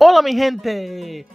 Hola mi gente,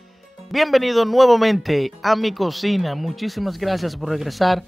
bienvenido nuevamente a mi cocina. Muchísimas gracias por regresar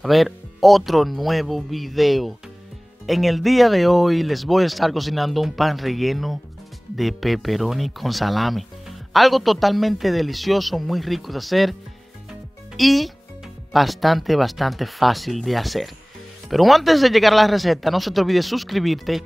a ver otro nuevo video. En el día de hoy les voy a estar cocinando un pan relleno de pepperoni con salami. Algo totalmente delicioso, muy rico de hacer y bastante, bastante fácil de hacer. Pero antes de llegar a la receta, no se te olvide suscribirte,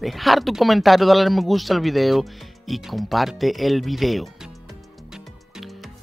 dejar tu comentario, darle me gusta al video y comparte el video.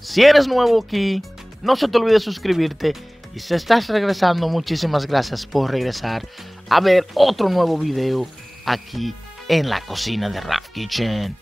Si eres nuevo aquí, no se te olvide suscribirte y si estás regresando, muchísimas gracias por regresar a ver otro nuevo video aquí en la cocina de Raf Kitchen.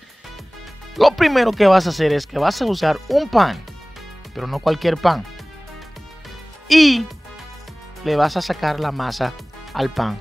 Lo primero que vas a hacer es que vas a usar un pan, pero no cualquier pan. Y le vas a sacar la masa al pan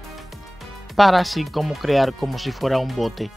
para así como crear como si fuera un bote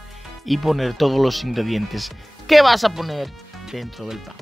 y poner todos los ingredientes que vas a poner dentro del pan.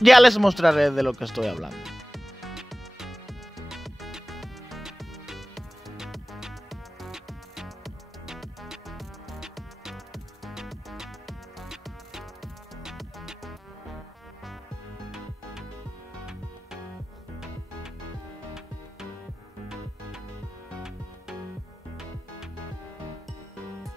Ya les mostraré de lo que estoy hablando.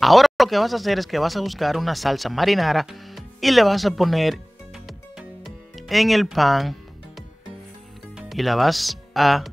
Ahora lo que vas a hacer es que vas a buscar una salsa marinara y le vas a poner en el pan y la vas a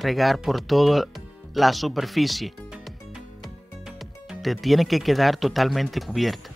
regar por toda la superficie. Te tiene que quedar totalmente cubierta.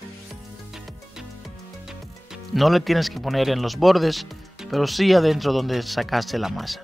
No le tienes que poner en los bordes, pero sí adentro donde sacaste la masa.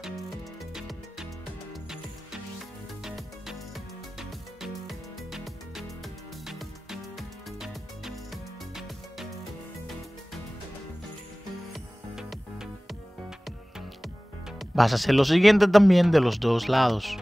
Vas a hacer lo siguiente también de los dos lados.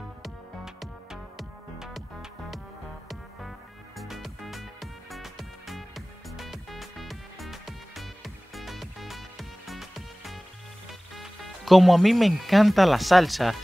Como a mí me encanta la salsa,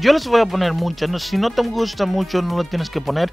yo les voy a poner mucha. No, si no te gusta mucho, no lo tienes que poner.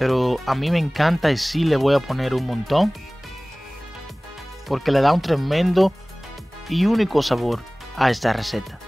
Pero a mí me encanta y sí le voy a poner un montón. Porque le da un tremendo y único sabor a esta receta.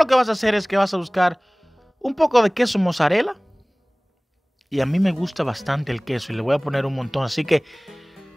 Lo que vas a hacer es que vas a buscar un poco de queso mozzarella. Y a mí me gusta bastante el queso y le voy a poner un montón. Así que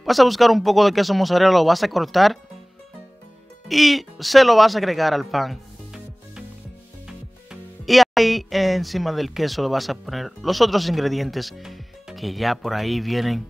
vas a buscar un poco de queso mozzarella, lo vas a cortar y se lo vas a agregar al pan. Y ahí encima del queso le vas a poner los otros ingredientes que ya por ahí vienen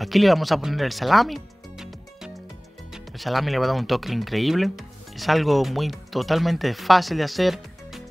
Aquí le vamos a poner el salami. El salami le va a dar un toque increíble. Es algo muy totalmente fácil de hacer.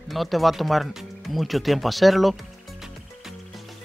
No te va a tomar mucho tiempo hacerlo.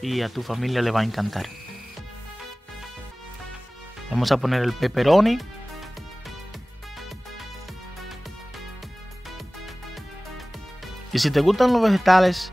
Y a tu familia le va a encantar. Vamos a poner el pepperoni. Y si te gustan los vegetales,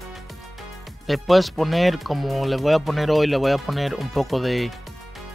le puedes poner como le voy a poner hoy, le voy a poner un poco de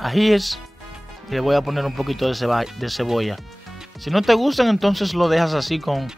ajíes le voy a poner un poquito de, de cebolla. Si no te gustan, entonces lo dejas así con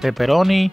pepperoni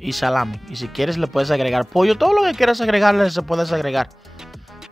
y salami. Y si quieres le puedes agregar pollo. Todo lo que quieras agregarle se puedes agregar.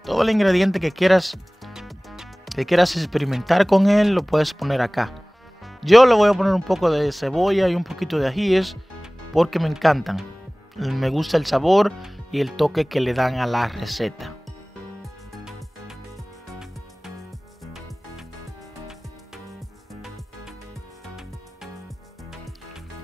Todo el ingrediente que quieras que quieras experimentar con él lo puedes poner acá. Yo le voy a poner un poco de cebolla y un poquito de ajíes porque me encantan. Me gusta el sabor y el toque que le dan a la receta.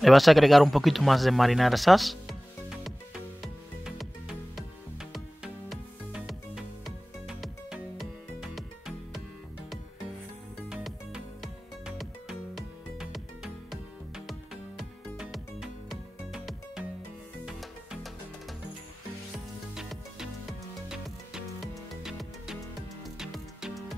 Le vas a agregar un poquito más de marinar sas.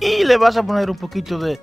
Y le vas a poner un poquito de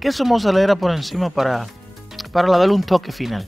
queso mozzarella por encima para para darle un toque final.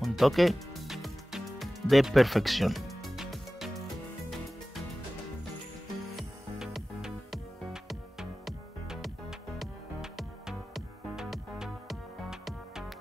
Un toque de perfección.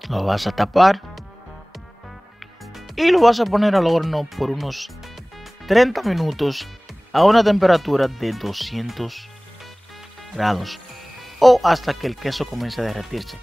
Lo vas a tapar y lo vas a poner al horno por unos 30 minutos a una temperatura de 200 grados o hasta que el queso comience a derretirse.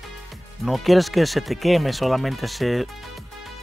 No quieres que se te queme, solamente se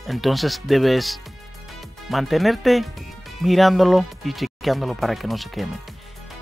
entonces debes mantenerte mirándolo y chequeándolo para que no se queme.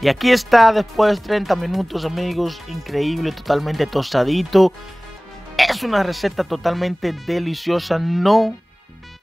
Y aquí está después de 30 minutos, amigos, increíble, totalmente tostadito. Es una receta totalmente deliciosa, no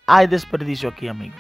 hay desperdicio aquí, amigo.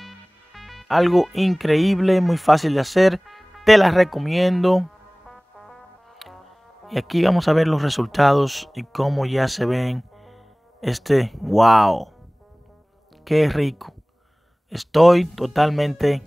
Algo increíble, muy fácil de hacer. Te la recomiendo. Y aquí vamos a ver los resultados y cómo ya se ven. Este, wow. Qué rico. Estoy totalmente...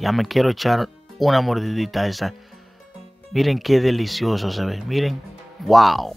Ya me quiero echar una mordidita esa. Miren qué delicioso se ve. Miren. Wow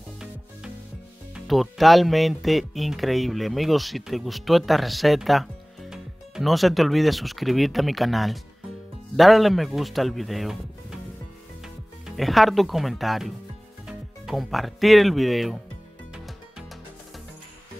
totalmente increíble. Amigos, si te gustó esta receta, no se te olvide suscribirte a mi canal, darle me gusta al video, dejar tu comentario, compartir el video.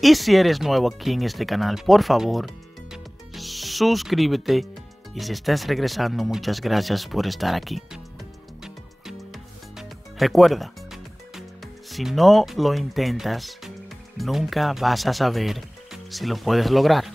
Y si eres nuevo aquí en este canal, por favor, suscríbete. Y si estás regresando, muchas gracias por estar aquí. Recuerda, si no lo intentas, nunca vas a saber si lo puedes lograr.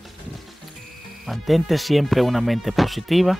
Mantente siempre una mente positiva,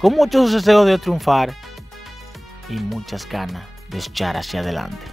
con muchos deseos de triunfar y muchas ganas de echar hacia adelante.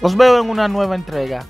Los veo en una nueva entrega,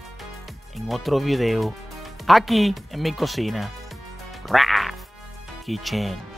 en otro video, aquí en mi cocina, Kitchen.